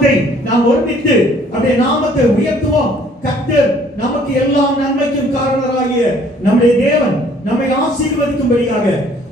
வார்த்தை நாம் ஒருமித்து அப்படியே நாமத்தை உயர்த்துவோம். கத்தர் நமக்கு எல்லாம் நன்மைக்கும் காரணராகிய நம்முடைய தேவன் நம்மை ஆசீர்வதிக்கும்படியாக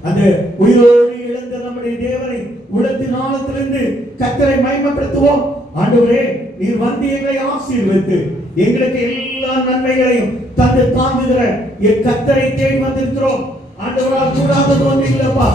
அந்த உயிரோடு இழந்த நம்முடைய தேவனை உலத்து நாளத்திலிருந்து கத்தரை மயமப்படுத்துவோம் ஆண்டவரே நீர் வந்து எங்களை ஆசீர்வதித்து எங்களுக்கு எல்லா நன்மைகளையும் தந்து தாங்குகிற என் கத்தரை தேடி வந்திருக்கிறோம். ஆண்டவரால் கூடாதது ஒன்று இல்லப்பா.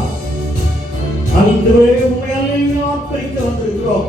ஆண்டவரே உண்மை அல்லையா ஆர்ப்பரிக்க வந்திருக்கிறோம்.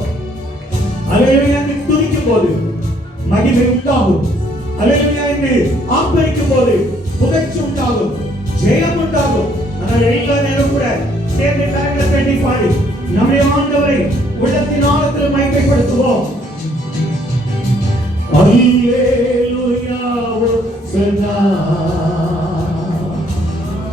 அலையிலையா என்று துதிக்கும் போது மகிமை உண்டாகும். அலையிலையா என்று ஆர்ப்பரிக்கும் போது புகழ்ச்சி உண்டாகும். ஜெயம் உண்டாகும். ஆனால் எல்லா நேரம் கூட சேர்ந்து கரங்களை தட்டி பாடி நம்முடைய ஆண்டவரை உள்ளத்தின் ஆழத்தில் மகிமைப்படுத்துவோம். அல்லேலூயா ஓசனா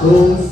com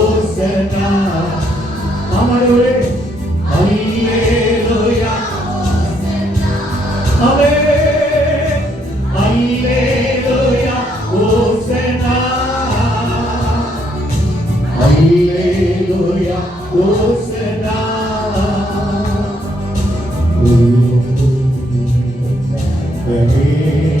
உம்மை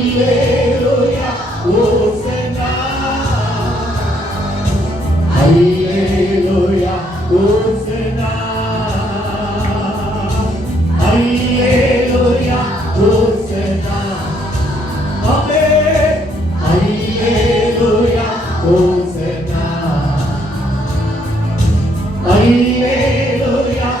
Hallelujah.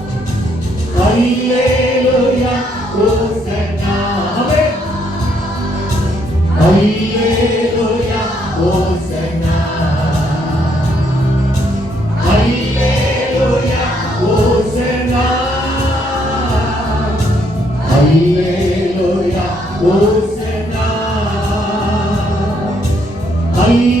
Bye.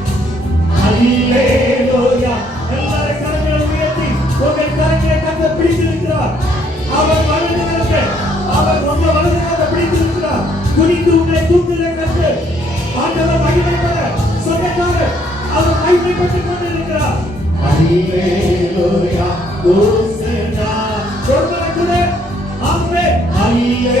Maria.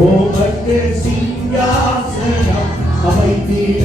உமக்கு சிங்காசனம் அமைத்திட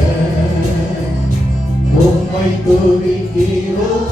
உம்மை துதிக்கிறோம்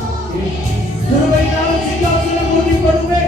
கிருபையினால் சிங்காசனம் உறுதிப்படுமே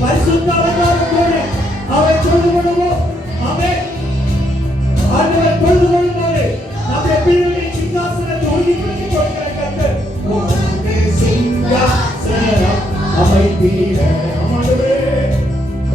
பரிசுத்த அவதாரத்தோடு அவை தொழுது கொள்வோம் ஆமென் ஆண்டவர் தொழுது நம்முடைய பிள்ளைகளின் அமைத்தீர ஆண்டவரே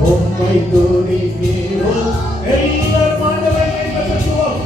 உம்மை துதிக்கிறோம் எல்லாரும் ஆண்டவரை கைப்பற்றுவோம்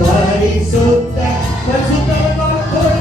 பரிசுத்த பரிசுத்த அவதாரத்தோடு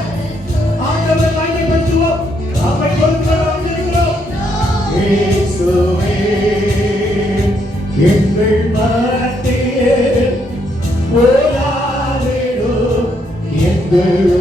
ஆண்டவரை மையப்படுத்துவோம் நம்மை கொடுக்கிறோம் வந்திருக்கிறோம் இயேசுவே எங்கள் மத்தியில் போராடிடும் எங்களோடு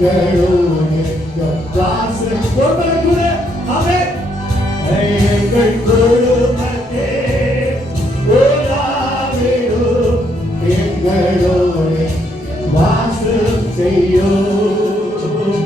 எங்களோடு கூட ஆமென். எங்கள் குடும்பத்தே எங்களோடு வாசம் செய்யும்.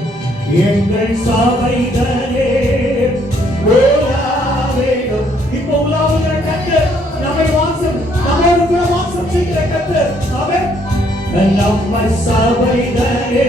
எங்கள் சபைகளே இப்போ உலாவுகிற கத்து நம்மை வாசம் நம்மோடு கூட வாசம் செய்கிற கத்து அவன் நம்ம சபைகளே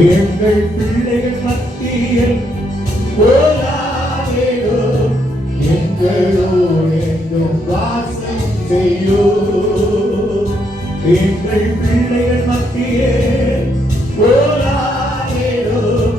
எங்கள் பிள்ளைகள் மத்தியில் போராடிடும் எங்களோடு எங்கும் வாசம் செய்யும் எங்கள் பிள்ளைகள் மத்தியில் போராடிடும்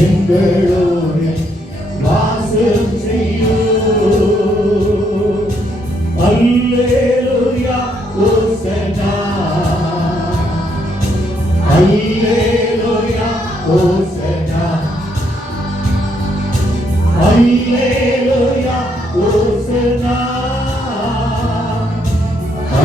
எங்களோடு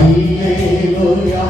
Alleluia,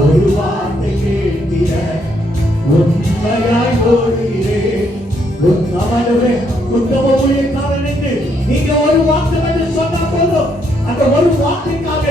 ஒரு வார்த்தை கேட்கிற உண்மையாய் ஓடுகிறேன் அமர்வே உத்தம ஊழியக்காரன் என்று நீங்க ஒரு வார்த்தை என்று சொன்னா போதும். அந்த ஒரு வார்த்தைக்காக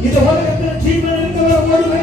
இந்த உலகத்தில் ஜீவன் இருக்கிற ஒருவே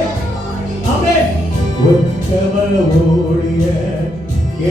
அமே உத்தம ஓடிய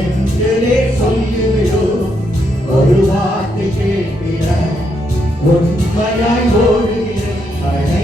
என்றே சொல்லிவிடும் ஒரு வார்த்தை கேட்கிற உண்மையாய் ஓடுகிறேன்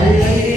ভাই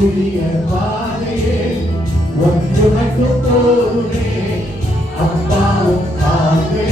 புதிய பாதையே ஒன்று மட்டும் போனே அப்பாவும் ஆகவே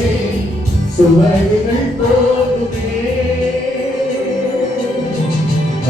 சுவடிகள் போதுமே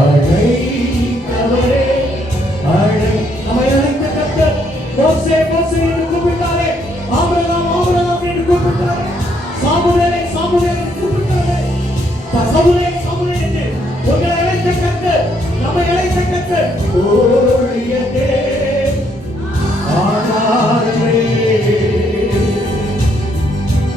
அழை கவரே அழை அவையழைத்த கத்த மோசே மோசே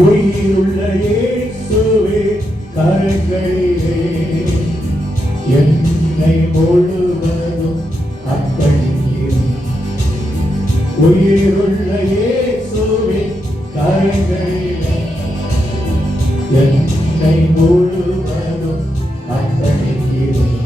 உயிருள்ள இயேசுவே கரங்களிலே என்னை முழுவதும் அர்ப்பணிக்கிறேன் உயிருள்ள இயேசுவே கரங்களிலே என்னை முழுவதும் அர்ப்பணிக்கிறேன்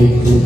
என்று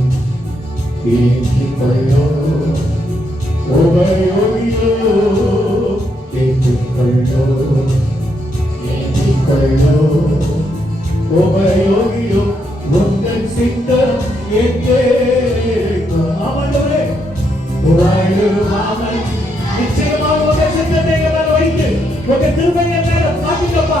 ఒక திருமையல்லாத பாதுகாப்பா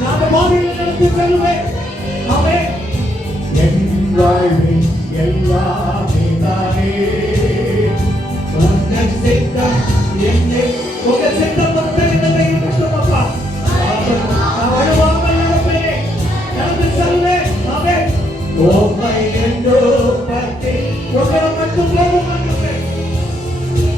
நாம மாதிரி திருமையே அவன்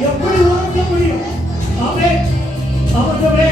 எப்படி உணர்த்த முடியும் அவே அவர்களே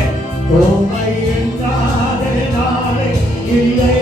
உண்மை என்றாதே நாளே இல்லை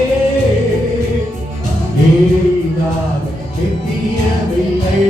எத்தியவில்லை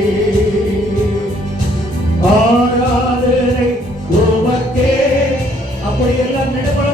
ஆராதனை உமக்கே. அப்படியெல்லாம் நிலவரம்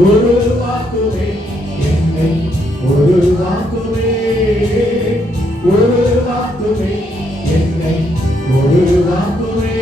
ஒரு வாக்குமே என்னை ஒரு வாக்குமே. ஒரு வாக்குமே என்னை ஒரு வாக்குமே.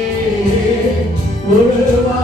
ஒரு வாக்கு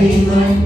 Mary, my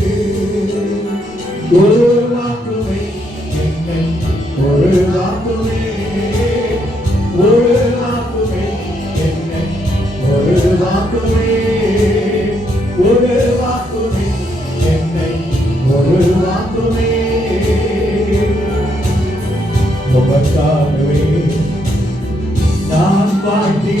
நான்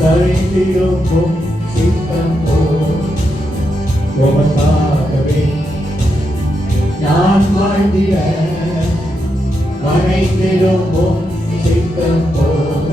வாழ்த்திட சித்தம் போல். உமக்காகவே நான் வாழ்ந்திட. வரைந்திருக்கும் சித்தம் போல்.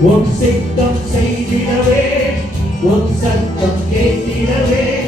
உன் சித்தம் செய்திடவே. உன் சத்தம் கேட்டிடவே.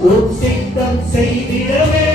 உன் சித்தம் செய்திடவே.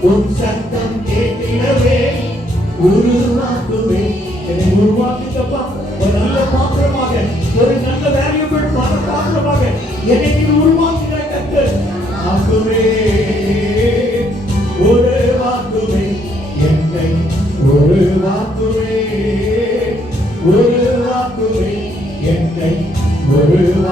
உன் சத்தம் கேட்டிடவே. உருவாக்குவே என்னை உருவாக்குங்கப்பா ஒரு நல்ல பாத்திரமாக ஒரு நல்ல வேல்யூபிள் பாத்திரமாக என்னை நீ உருவாக்குகிற கத்து ஆக்குவே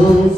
amor.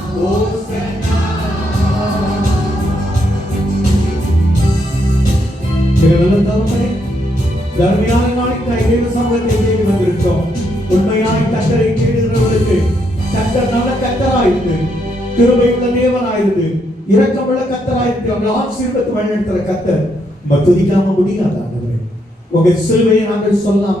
உங்க சிலுவையை நாங்கள் சொல்லாம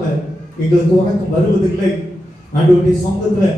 எங்களுக்கு உறக்கம் வருவதில்லை. ஆண்டவருடைய சொந்தத்துல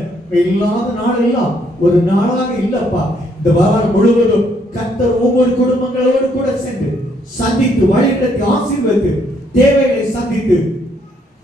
இல்லாத நாள் எல்லாம் ஒரு நாளாக இல்லப்பா. இந்த வாரம் முழுவதும் கத்தர் ஒவ்வொரு குடும்பங்களோடு கூட சென்று சந்தித்து வழிநடத்தி ஆசீர்வதித்து தேவைகளை சந்தித்து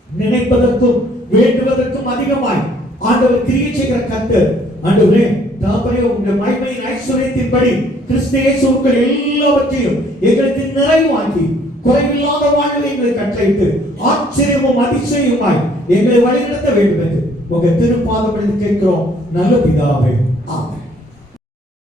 நினைப்பதற்கும் வேண்டுவதற்கும் அதிகமாய் ஆண்டவர் கிரியை செய்கிற கத்தர் ஆண்டவரே தாப்பரே உங்களுடைய மகிமையின் ஐஸ்வர்யத்தின்படி கிறிஸ்து இயேசுக்கள் எல்லாவற்றையும் எங்களுக்கு நிறைவாக்கி குறைவில்லாத வாழ்வை எங்களுக்கு கட்டளையிட்டு ஆச்சரியமும் அதிசயமாய் எங்களை வழிநடத்த வேண்டும் என்று உங்க திருப்பாதம் கேட்கிறோம். நல்ல பிதாவே